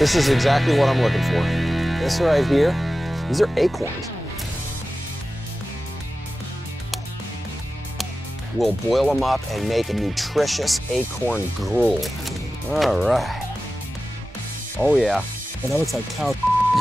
This is exactly what I'm looking for. This right here, these are acorns. We'll boil them up and make a nutritious acorn gruel. All right. Oh yeah. And that looks like cow.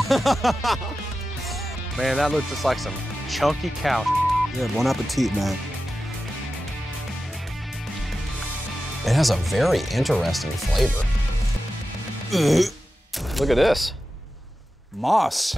Man, that looks just like some chunky cow. Yeah, bon appetit, man. It has a very interesting flavor. Look at this. Moss.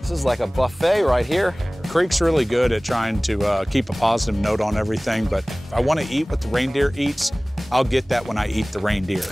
This is like a buffet right here. Creek's really good at trying to uh, keep a positive note on everything, but if I want to eat what the reindeer eats, I'll get that when I eat the reindeer.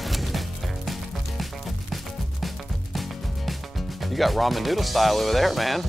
You got ramen noodle style over there, man.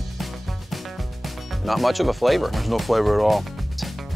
Not much of a flavor. There's no flavor at all.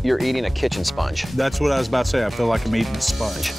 You're eating a kitchen sponge. That's what I was about to say. I feel like I'm eating a sponge.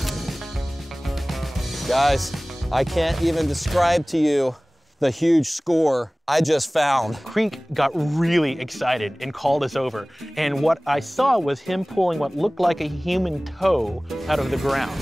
Guys, I can't even describe to you the huge score I just found. Creek got really excited and called us over. And what I saw was him pulling what looked like a human toe out of the ground.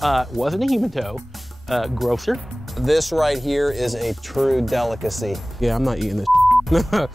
Uh, wasn't a human toe, uh, grosser. This right here is a true delicacy. Yeah, I'm not eating this.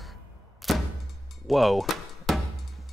Whoa.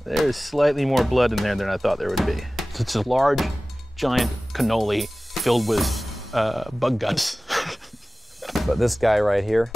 There's slightly more blood in there than I thought there would be. It's a large, giant cannoli filled with uh, bug guts. But this guy right here,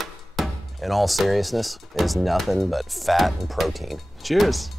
in all seriousness, is nothing but fat and protein. Cheers.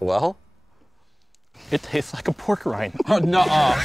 Well, It tastes like a pork rind. oh, nuh-uh.